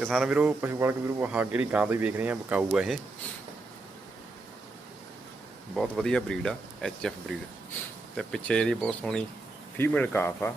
ਕਿਸਾਨ ਵੀਰੋ ਪਸ਼ੂ ਪਾਲਕ ਵੀਰੋ ਆਹ ਜਿਹੜੀ ਗਾਂ ਤੁਸੀਂ ਵੇਖ ਰਹੇ ਆ ਬਕਾਊ ਆ ਇਹ। ਬਹੁਤ ਵਧੀਆ ਬਰੀਡ ਆ ਐਫ ਬਰੀਡ। ਤੇ ਪਿੱਛੇ ਜਿਹੜੀ ਬਹੁਤ ਸੋਹਣੀ ਫੀਮੇਲ ਕਾਫ ਆ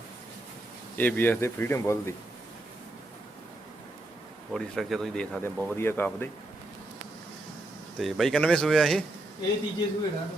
ਏਬੀਐਸ ਦੇ ਫਰੀडम ਬੁੱਲ ਦੀ। ਬੋਡੀ ਸਟਰਕਚਰ ਤੁਸੀਂ ਦੇਖ ਸਕਦੇ ਆ ਬਹੁਤ ਵਧੀਆ ਕਾਫ ਦੇ। ਤੇ ਬਾਈ ਕਿੰਨਵੇਂ ਸੂਏ ਆ ਇਹ? ਇਹ ਤੀਜੇ ਸੂਏ ਦਾ।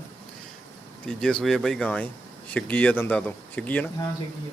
ਤੀਜੇ ਸੂਏ ਬਾਈ ਗਾਂ ਏ ਛਿੱਗੀ ਆ ਦੰਦਾਂ ਤੋਂ। ਛਿੱਗੀ ਆ ਨਾ? ਹਾਂ ਸਿੱਕੀ ਆ।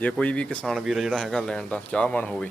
ਜੇ ਕੋਈ ਵੀ ਕਿਸਾਨ ਵੀਰ ਜਿਹੜਾ ਹੈਗਾ ਲੈਣ ਦਾ ਚਾਹਵਾਨ ਹੋਵੇ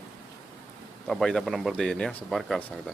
ਤਾਂ ਬਾਈ ਦਾ ਆਪਾਂ ਨੰਬਰ ਦੇ ਦਿੰਦੇ ਆ ਸੰਪਰਕ ਕਰ ਸਕਦਾ।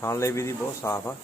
ਥਾਂ ਲਈ ਵੀ ਦੀ ਬਹੁਤ ਸਾਫ਼ ਆ।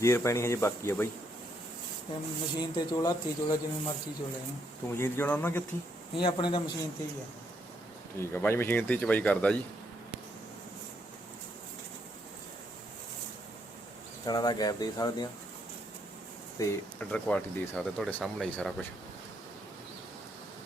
ਜੀਰ ਪੈਣੀ ਹਜੇ ਬਾਕੀ ਆ ਬਾਈ। ਤੇ ਮਸ਼ੀਨ ਤੇ ਚੋਲਾ ਹੱਥੀ ਚੋਲਾ ਜਿਵੇਂ ਮਰਜ਼ੀ ਚੋਲਾ ਇਹਨੂੰ। ਤੂੰ ਜੀਰ ਜੋਣਾ ਉਹਨਾਂ ਕਿੱਥੀ? ਇਹ ਆਪਣੇ ਤਾਂ ਮਸ਼ੀਨ ਤੇ ਹੀ ਆ। ਠੀਕ ਆ ਬਾਈ ਮਸ਼ੀਨ ਤੇ ਹੀ ਚਵਾਈ ਕਰਦਾ ਜੀ। ਚਣਾ ਦਾ ਗੈਪ ਦੇ ਸਕਦੇ ਆ ਤੇ ਅੰਡਰ ਕੁਆਲਿਟੀ ਦੇ ਸਕਦੇ ਤੁਹਾਡੇ ਸਾਹਮਣੇ ਹੀ ਸਾਰਾ ਕੁਝ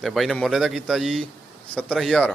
ਤੇ ਬਾਈ ਨੇ ਮੁੱਲ ਇਹਦਾ ਕੀਤਾ ਜੀ 70000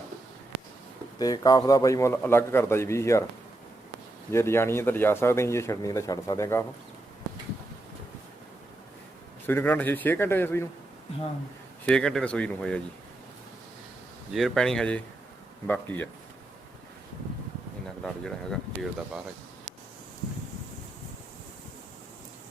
ਤੇ ਕਾਫ ਦਾ ਬਾਈ ਮੁੱਲ ਅਲੱਗ ਕਰਦਾ ਜੀ 20000 ਜੇ ਲਿਜਾਣੀ ਹੈ ਤਾਂ ਲਿਜਾ ਸਕਦੇ ਹਾਂ ਜੇ ਛੱਡਣੀ ਹੈ ਤਾਂ ਛੱਡ ਸਕਦੇ ਆ ਕਾਫ। ਸੂਈ ਨੂੰ ਕਰੰਟ 6 ਘੰਟੇ ਹੋਏ ਸੂਈ ਨੂੰ? ਹਾਂ। 6 ਘੰਟੇ ਰਸੋਈ ਨੂੰ ਹੋਇਆ ਜੀ। ਜੇਰ ਪੈਣੀ ਹਜੇ ਬਾਕੀ ਆ। ਇਹਨਾਂ ਕਲਾੜ ਜਿਹੜਾ ਹੈਗਾ ਜੇਰ ਦਾ ਬਾਹਰ ਹੈ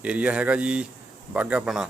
ਏਰੀਆ ਹੈਗਾ ਜੀ ਬਾਗਾ ਆਪਣਾ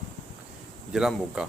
ਜ਼ਿਲ੍ਹਾ ਮੋਗਾ।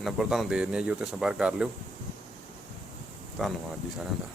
ਨੰਬਰ ਤੁਹਾਨੂੰ ਦੇ ਦਿੰਦੇ ਆ ਜੀ ਉੱਤੇ ਸੰਪਰਕ ਕਰ ਲਿਓ। ਧੰਨਵਾਦ ਜੀ ਸਾਰਿਆਂ ਦਾ।